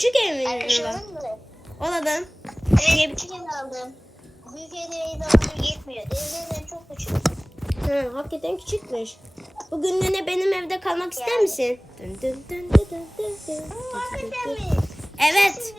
Küçük ev mi? Arkadaşımın mı? Oladın. Evet, küçük ev aldım. Büyük evde aldım yetmiyor. Evlerim çok küçük. Ha, hakikaten küçükmüş. Bugün yine benim evde kalmak ister misin? Dın dın dın dın dın dın dın? Evet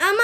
ama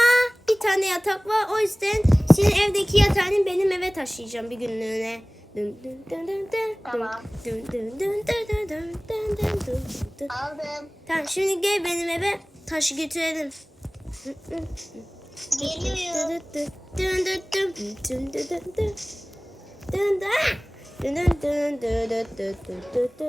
bir tane yatak var o yüzden senin evdeki yatağını benim eve taşıyacağım bir günlüğüne. Dın dın dın dın dın Tamam. dın dın dın dın dın dın dın dın dın dın. Aldım. Tamam şimdi gel benim eve Taşı götürelim. Geliyor. Dün dün dün dün dün dün dün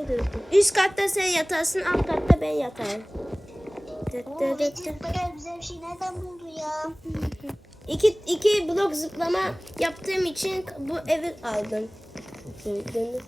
dün Üst katta sen yatarsın, alt katta ben yatarım. Oo, Recep bize bir şey nereden buldu ya? İki, iki blok zıplama yaptığım için bu evi aldım.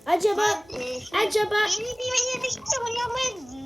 Acaba, e, acaba... Beni bir yere hiç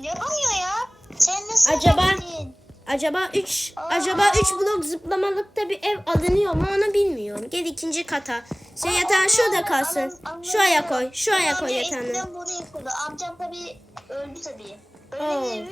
yapamıyor ya. Sen nasıl Acaba- yapabildin? acaba 3 Aa. acaba 3 blok zıplamalıkta bir ev alınıyor mu onu bilmiyorum. Gel ikinci kata. Sen Aa, yatağın şurada kalsın. anladım. Şuraya koy. Şuraya Amcam koy yatağını. Eskiden buraya kurdu. Amcam tabii öldü tabii. Ölen evi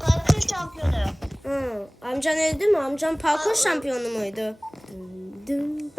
parkur şampiyonu. Hı, amcan öldü mü? Amcan parkur Aa. şampiyonu muydu?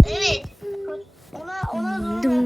Evet. Ona ona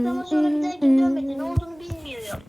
ama sonra bir daha geri dönmedi. Ne olduğunu bilmiyorum.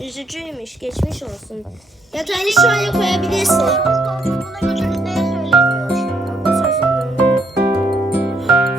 Üzücüymüş. Geçmiş olsun. Yatağını şuraya koyabilirsin.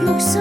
Yoksa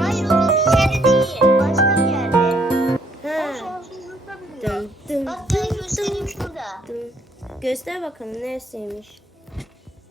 Hayır o bizim yerde değil. Başka bir yerde. O sonsuzlukta duruyor. Dın dın Bak ben göstereyim dın şurada. dın. Göster bakalım neresiymiş.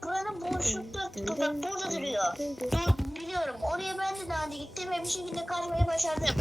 Buranın boşlukta bak burada duruyor. Dur, biliyorum. Oraya ben de daha önce gittim ve bir şekilde kaçmayı başardım.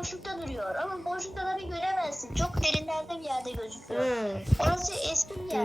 Boşlukta duruyor. Ama boşlukta tabii göremezsin. Çok derinlerde bir yerde gözüküyor. Hı. Orası eski bir yer.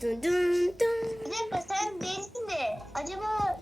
Dın dın dın. Bir dakika sen değilsin de acaba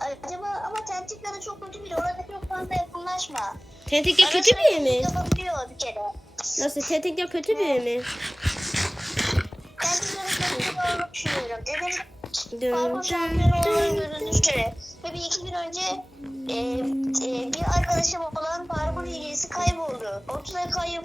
acaba ama tentikleri çok kötü biri. Orada çok fazla yakınlaşma. Tetikle kötü Arasına bir mi? Yapabiliyor bir kere. Nasıl tetikle kötü bir mi? Tentikleri kötü olduğunu düşünüyorum. Dedim Dın şampiyonu dın. görünüştü. Ve bir iki gün önce e, e, bir arkadaşım olan parkur hilesi kayboldu. Ortada kayıp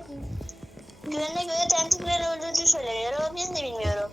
Güvenine göre tentikleri öldürdüğü söyleniyor ama biz de bilmiyorum.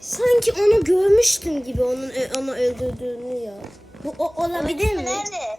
Sanki onu görmüştüm gibi onun onu öldürdüğünü ya. Bu o olabilir mi? Nerede?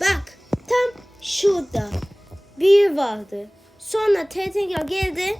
Bak tam şurada bir vardı. Sonra Tetikla geldi.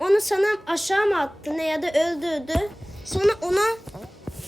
Onu sana aşağı mı attı ne ya da öldürdü. Sonra ona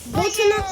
botuna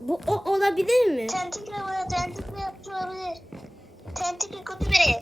bu o olabilir mi? Tentikle var. Tentikle yapmış olabilir. Tentikle kötü biri.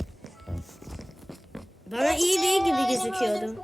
Bana iyi değil gibi gözüküyordu.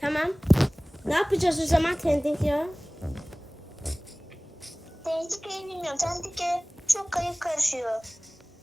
Tamam. Ne yapacağız o zaman Tetik ya? Tentikle'yi bilmiyorum. Tentikle çok kayıp karışıyor.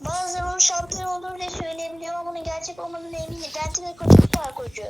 Bazıları onun şampiyon olur diye söyleyebiliyor ama bunun gerçek olmadığını eminim. Tentikle kötü bir parkurcu.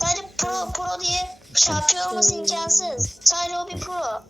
Sadece pro, diye şampiyon olması imkansız. Sadece o bir pro. Ha.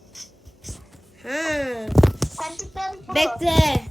Tentikle bir pro. Bekle.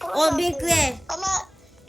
Pro O bekle. Ama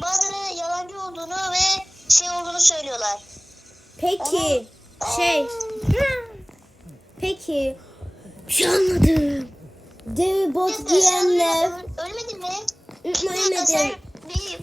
bazıları yalancı olduğunu ve şey olduğunu söylüyorlar. Peki. Şey. Peki. Bir şey anladım. Dev bot diyenler. öl- ölmedin mi? Ölmedim.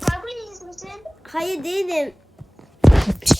Parkur iyisi misin? Hayır değilim.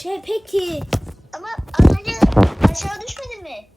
Şey peki. Aşağı düşmedin mi?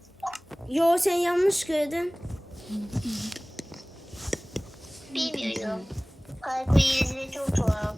Yo sen yanlış gördün. Bilmiyorum. Parkur iyisi çok tuhaf.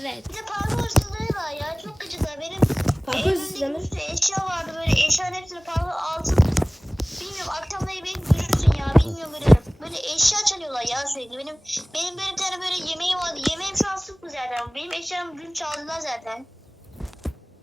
Evet. Bir de parkur hırsızlığı var ya çok gıcıklar. Benim Parkur evimin hırsızlığı mı? bir sürü eşya vardı böyle eşyanın hepsini parkur altın. Bilmiyorum akşamları beni görürsün ya bilmiyorum böyle. Böyle eşya çalıyorlar ya sürekli. Benim benim böyle bir tane böyle yemeğim vardı. Yemeğim şu an sıfır zaten. Benim eşyamı dün çaldılar zaten.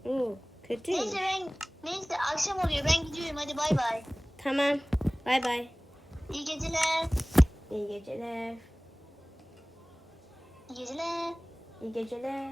Oo, kötü. Neyse ben neyse akşam oluyor ben gidiyorum hadi bay bay. Tamam. Bay bay. İyi geceler. İyi geceler. İyi geceler. İyi geceler.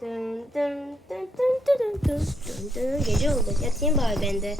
Dın dın dın dın dın dın dın dın. Gece oldu. Yatayım bari ben de.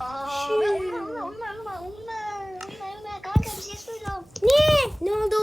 Aa, uyuma uyuma uyuma uyuma uyuma uyuma uyuma kanka bir şey söylüyorum. Ne? Ne oldu?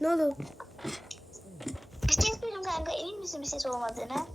Ne oldu? Bir şey söyleyeyim kanka emin misin bir ses olmadığına?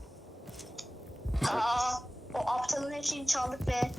Aa, o aptalın hepsini çaldık be.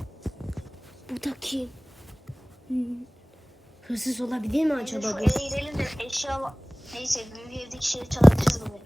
Bu da kim? Hmm. Hırsız olabilir mi acaba Şu bu? eve gidelim de eşya Neyse büyük evdeki şeyi çalabiliriz bugün.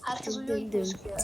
Herkes uyuyor gibi gözüküyor.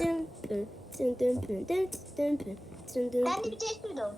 Ben de bir tek duydum.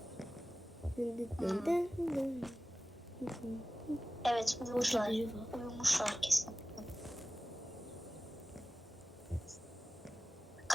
Evet uyumuşlar. Uyumuşlar kesin.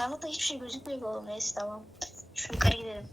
Karanlıkta hiçbir şey gözükmüyor ki oğlum. Neyse tamam. Şu yukarı gidelim.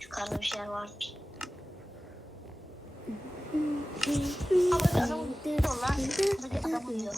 Yukarıda bir şeyler vardır. Ama bir adam uyuyor lan. Adam uyuyor.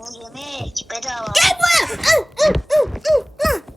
O yemek bedava. Gel buraya.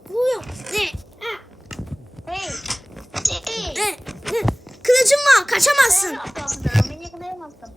Vuruyor. Ne? Hey. Hey. Kılıcım var. Kaçamazsın. Yakalayamazsın.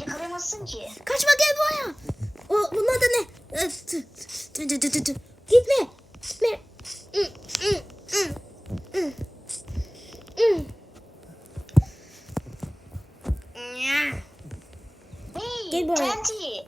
Yakalayamazsın ki. Kaçma gel buraya. O, bunlar da ne? Gitme. Gitme. Hı. Ya. Hey. Gel buraya. Kenti.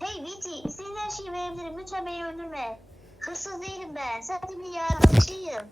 Hey Viti. İstediğin her şeyi verebilirim. Lütfen beni öldürme. Hırsız değilim ben. Sadece bir yardımcıyım.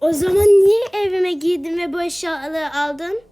O zaman niye evime girdin ve bu eşyaları aldın?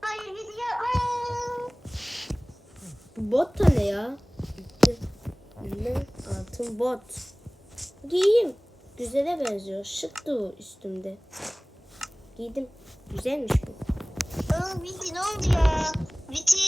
Hayır Viti gel. Aa! Bu bot da ne ya? Ne? Altın bot. Giyeyim. Güzele benziyor. Şık bu üstümde. Giydim. Güzelmiş bu. Aa, Viti ne oldu ya? Viti.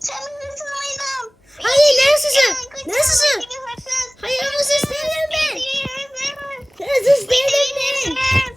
Sen bir hırsız mıydın? Hayır ne hırsızı? Viti, Ne hırsızı? Viti, hırsız. Hayır hırsız değilim ben. Viti, hırsız. Hırsız değilim ben.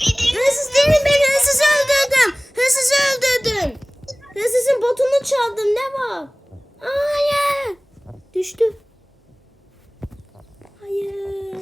Viti, Hırsız değilim ben. Hırsızı öldürdüm. Hırsızı öldürdüm. Hırsızın botunu çaldım. Ne var? Hayır. Düştü. Hayır.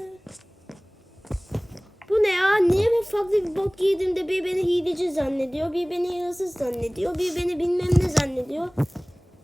Bu ne ya? Niye ben farklı bir bot giydim de bir beni hileci zannediyor, bir beni hırsız zannediyor, bir beni bilmem ne zannediyor.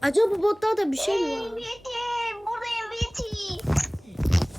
Acaba bu botlarda bir şey mi var? Viti. Buradayım Viti.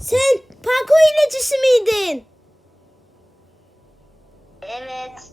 Sen parkur hilecisi miydin? Evet.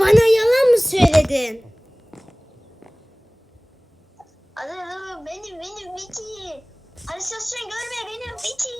Bana yalan mı söyledin? Restorasyon görme benim biçi.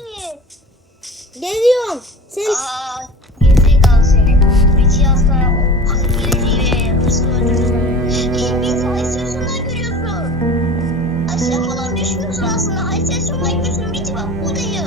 Geliyorum. Sen... Aa, geri kal seni. Biçi hasta. Geleceği ve hırsını öldürürüz. Biz Restorasyon görüyorsun. Aşağı falan düşmüyorsun aslında. Restorasyon görüyorsun. Biçi bak buradayım.